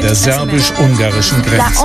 der szerbus-ungarischen Grenze.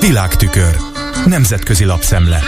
Világtükör. Nemzetközi lapszemle.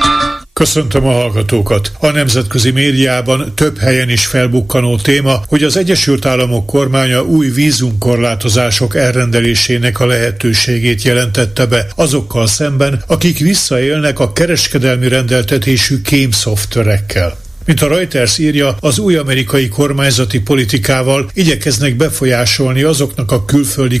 Köszöntöm a hallgatókat! A nemzetközi médiában több helyen is felbukkanó téma, hogy az Egyesült Államok kormánya új vízumkorlátozások elrendelésének a lehetőségét jelentette be azokkal szemben, akik visszaélnek a kereskedelmi rendeltetésű kémszoftverekkel. Mint a Reuters írja, az új amerikai kormányzati politikával igyekeznek befolyásolni azoknak a külföldi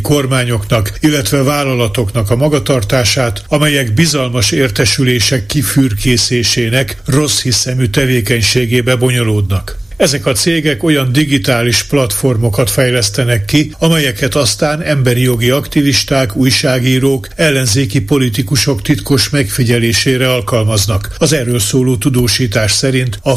kormányoknak, illetve vállalatoknak a magatartását, amelyek bizalmas értesülések kifürkészésének rossz hiszemű tevékenységébe bonyolódnak. Ezek a cégek olyan digitális platformokat fejlesztenek ki, amelyeket aztán emberi jogi aktivisták, újságírók, ellenzéki politikusok titkos megfigyelésére alkalmaznak, az erről szóló tudósítás szerint a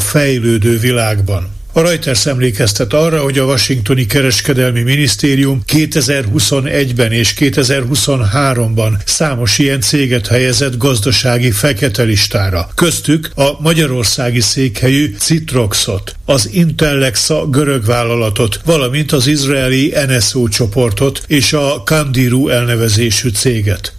fejlődő világban. A Reuters emlékeztet arra, hogy a Washingtoni Kereskedelmi Minisztérium 2021-ben és 2023-ban számos ilyen céget helyezett gazdasági fekete listára. Köztük a magyarországi székhelyű Citroxot, az Intellexa görög vállalatot, valamint az izraeli NSO csoportot és a Kandiru elnevezésű céget.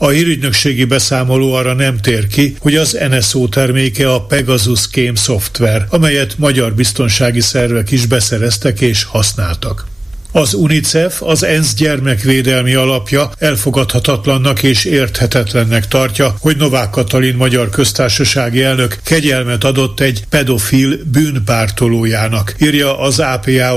A hírügynökségi beszámoló arra nem tér ki, hogy az NSO terméke a Pegasus Game szoftver, amelyet magyar biztonsági szervek is beszereztek és használtak. Az UNICEF, az ENSZ gyermekvédelmi alapja elfogadhatatlannak és érthetetlennek tartja, hogy Novák Katalin magyar köztársasági elnök kegyelmet adott egy pedofil bűnpártolójának, írja az APA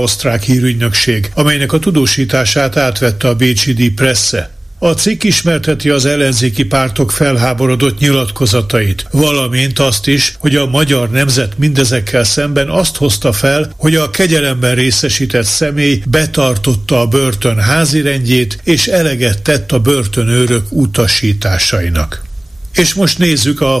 osztrák hírügynökség, amelynek a tudósítását átvette a Die Presse. A cikk ismerteti az ellenzéki pártok felháborodott nyilatkozatait, valamint azt is, hogy a magyar nemzet mindezekkel szemben azt hozta fel, hogy a kegyelemben részesített személy betartotta a börtön házirendjét és eleget tett a börtönőrök utasításainak. És most nézzük a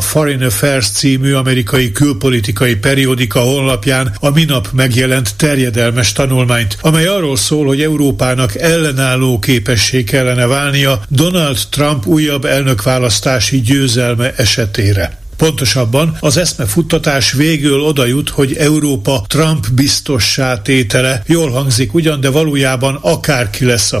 Foreign Affairs című amerikai külpolitikai periódika honlapján a minap megjelent terjedelmes tanulmányt, amely arról szól, hogy Európának ellenálló képessé kellene válnia Donald Trump újabb elnökválasztási győzelme esetére. Pontosabban az eszmefuttatás végül oda jut, hogy Európa Trump biztossá tétele. Jól hangzik ugyan, de valójában akárki lesz a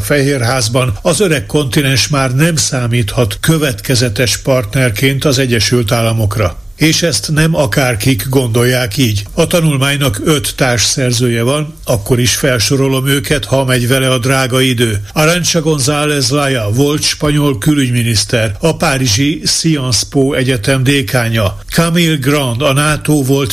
Fehérházban, az öreg kontinens már nem számíthat következetes partnerként az Egyesült Államokra és ezt nem akárkik gondolják így. A tanulmánynak öt társszerzője van, akkor is felsorolom őket, ha megy vele a drága idő. Arancha González Laya volt spanyol külügyminiszter, a Párizsi Sciences Po Egyetem dékánya. Camille Grand, a NATO volt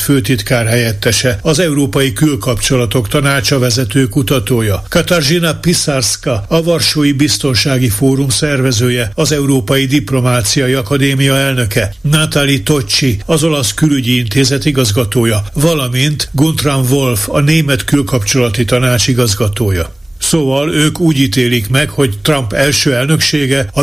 főtitkár helyettese, az Európai Külkapcsolatok Tanácsa vezető kutatója. Katarzyna Pisarska, a Varsói Biztonsági Fórum szervezője, az Európai Diplomáciai Akadémia elnöke. Natalie Tocci, az olasz külügyi intézet igazgatója, valamint Guntram Wolf, a német külkapcsolati tanács igazgatója. Szóval ők úgy ítélik meg, hogy Trump első elnöksége, a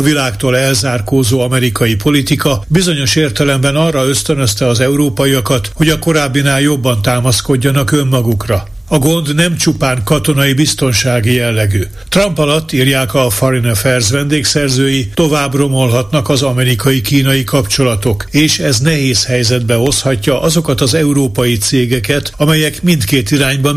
világtól elzárkózó amerikai politika bizonyos értelemben arra ösztönözte az európaiakat, hogy a korábbinál jobban támaszkodjanak önmagukra. A gond nem csupán katonai biztonsági jellegű. Trump alatt írják a Foreign Affairs vendégszerzői, tovább romolhatnak az amerikai-kínai kapcsolatok, és ez nehéz helyzetbe hozhatja azokat az európai cégeket, amelyek mindkét irányban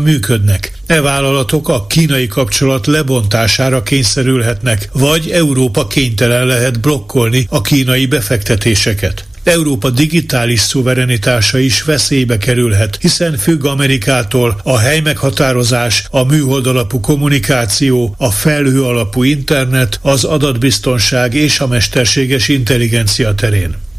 működnek. E vállalatok a kínai kapcsolat lebontására kényszerülhetnek, vagy Európa kénytelen lehet blokkolni a kínai befektetéseket. Európa digitális szuverenitása is veszélybe kerülhet, hiszen függ Amerikától a helymeghatározás, a műhold alapú kommunikáció, a felhő alapú internet, az adatbiztonság és a mesterséges intelligencia terén.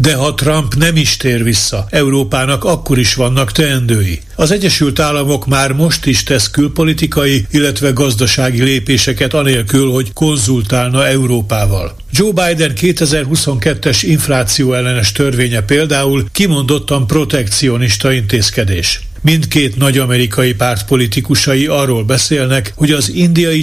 De ha Trump nem is tér vissza, Európának akkor is vannak teendői. Az Egyesült Államok már most is tesz külpolitikai, illetve gazdasági lépéseket anélkül, hogy konzultálna Európával. Joe Biden 2022-es infláció ellenes törvénye például kimondottan protekcionista intézkedés. Mindkét nagy amerikai párt politikusai arról beszélnek, hogy az indiai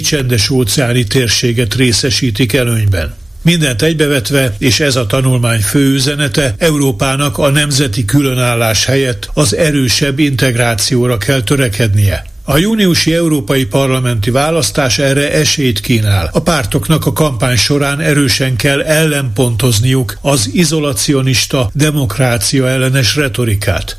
csendes óceáni térséget részesítik előnyben. Mindent egybevetve, és ez a tanulmány fő üzenete, Európának a nemzeti különállás helyett az erősebb integrációra kell törekednie. A júniusi európai parlamenti választás erre esélyt kínál. A pártoknak a kampány során erősen kell ellenpontozniuk az izolacionista demokrácia ellenes retorikát.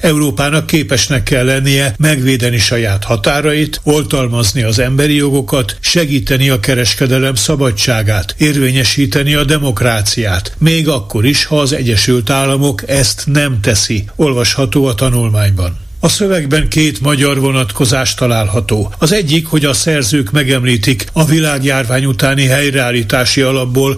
Európának képesnek kell lennie megvédeni saját határait, oltalmazni az emberi jogokat, segíteni a kereskedelem szabadságát, érvényesíteni a demokráciát, még akkor is, ha az Egyesült Államok ezt nem teszi, olvasható a tanulmányban. A szövegben két magyar vonatkozás található. Az egyik, hogy a szerzők megemlítik a világjárvány utáni helyreállítási alapból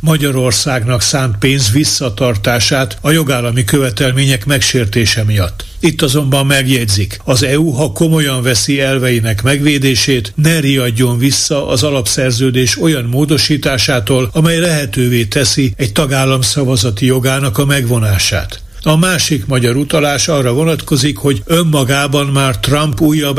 Magyarországnak szánt pénz visszatartását a jogállami követelmények megsértése miatt. Itt azonban megjegyzik, az EU, ha komolyan veszi elveinek megvédését, ne riadjon vissza az alapszerződés olyan módosításától, amely lehetővé teszi egy tagállam szavazati jogának a megvonását. A másik magyar utalás arra vonatkozik, hogy önmagában már Trump újabb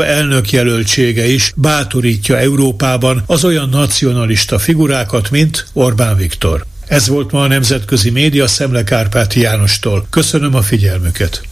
elnökjelöltsége is bátorítja Európában az olyan nacionalista figurákat, mint Orbán Viktor. Ez volt ma a Nemzetközi Média Szemle Kárpáti Jánostól. Köszönöm a figyelmüket!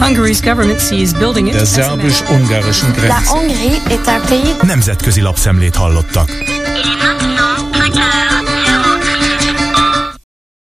Hungary's government sees building Der szerbus-ungarischen Grenze. Nemzetközi lapszemlét hallottak.